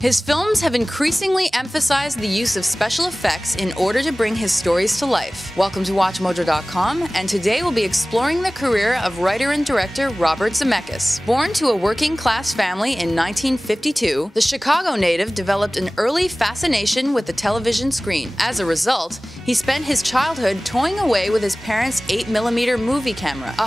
His films have increasingly emphasized the use of special effects in order to bring his stories to life. Welcome to WatchMojo.com, and today we'll be exploring the career of writer and director Robert Zemeckis. Born to a working class family in 1952, the Chicago native developed an early fascination with the television screen. As a result, he spent his childhood toying away with his parents' 8mm movie camera, a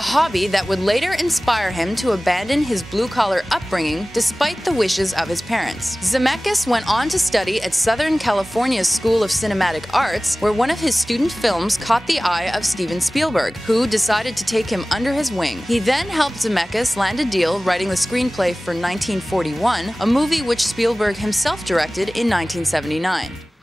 hobby that would later inspire him to abandon his blue collar upbringing despite the wishes of his parents. Zemeckis went on to study at Southern California's School of Cinematic Arts, where one of his student films caught the eye of Steven Spielberg, who decided to take him under his wing. He then helped Zemeckis land a deal writing the screenplay for 1941, a movie which Spielberg himself directed in 1979.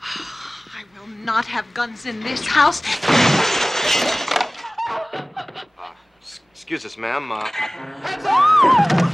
I will not have guns in this house. Excuse us, ma'am. Uh,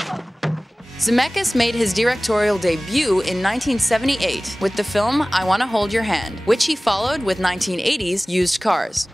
Zemeckis made his directorial debut in 1978 with the film I Want to Hold Your Hand, which he followed with 1980's Used Cars.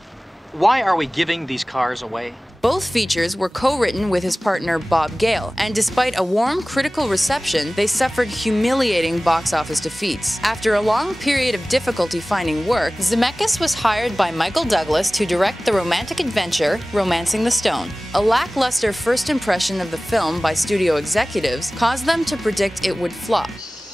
Why are we giving these cars away? Both features were co written with his partner Bob Gale, and despite a warm critical reception, they suffered humiliating box office defeats. After a long period of difficulty finding work, Zemeckis was hired by Michael Douglas to direct the romantic adventure Romancing the Stone. A lackluster first impression of the film by studio executives caused them to predict it would flop.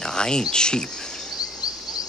Now, I ain't cheap,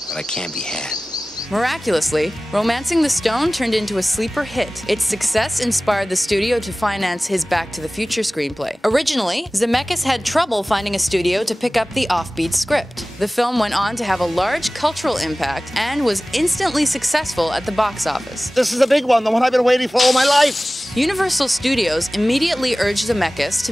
but I can be had. Miraculously, Romancing the Stone turned into a sleeper hit. Its success inspired the studio to finance his Back to the Future screenplay. Originally, Zemeckis had trouble finding a studio to pick up the offbeat script. The film went on to have a large cultural impact and was instantly successful at the box office. This is a big one, the one I've been waiting for all my life. Universal Studios immediately urged Zemeckis to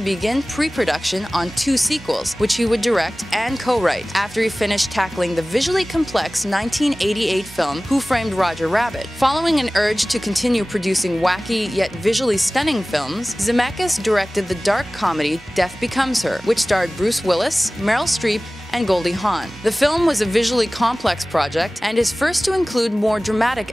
begin pre-production on two sequels, which he would direct and co-write, after he finished tackling the visually complex 1988 film Who Framed Roger Rabbit. Following an urge to continue producing wacky yet visually stunning films, Zemeckis directed the dark comedy Death Becomes Her, which starred Bruce Willis, Meryl Streep, and Goldie Hawn. The film was a visually complex project and is first to include more dramatic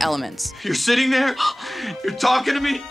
elements. You're sitting there, you're talking to me,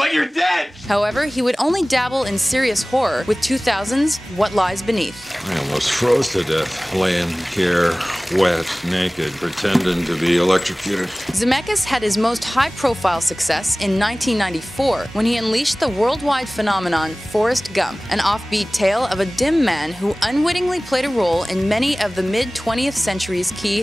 but you're dead! However, he would only dabble in serious horror with 2000's What Lies Beneath. I almost froze to death, laying here, wet, naked, pretending to be electrocuted. Zemeckis had his most high profile success in 1994 when he unleashed the worldwide phenomenon Forrest Gump, an offbeat tale of a dim man who unwittingly played a role in many of the mid 20th century's key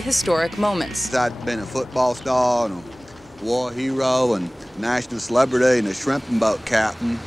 historic moments. I'd been a football star and a war hero and national celebrity and a shrimping boat captain.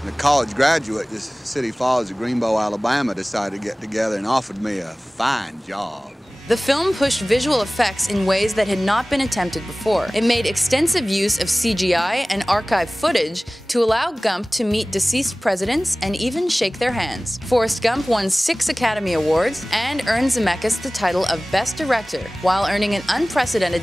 And a college graduate, this City Falls of Greenbow, Alabama, decided to get together and offered me a fine job. The film pushed visual effects in ways that had not been attempted before. It made extensive use of CGI and archive footage to allow Gump to meet deceased presidents and even shake their hands. Forrest Gump won six Academy Awards and earned Zemeckis the title of Best Director, while earning an unprecedented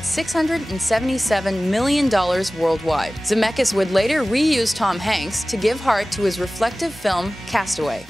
$677 million worldwide. Zemeckis would later reuse Tom Hanks to give heart to his reflective film Cast Away.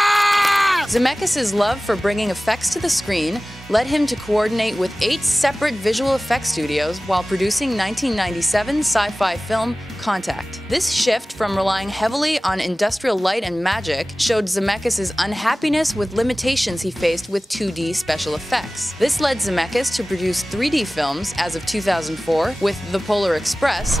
Zemeckis' love for bringing effects to the screen led him to coordinate with eight separate visual effects studios while producing 1997 sci-fi film Contact. This shift from relying heavily on industrial light and magic showed Zemeckis' unhappiness with limitations he faced with 2D special effects. This led Zemeckis to produce 3D films as of 2004 with The Polar Express,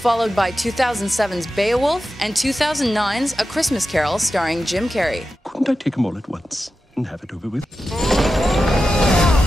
followed by 2007's Beowulf and 2009's A Christmas Carol starring Jim Carrey. Couldn't I take them all at once and have it over with?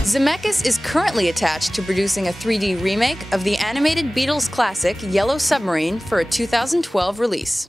Zemeckis is currently attached to producing a 3D remake of the animated Beatles classic Yellow Submarine for a 2012 release.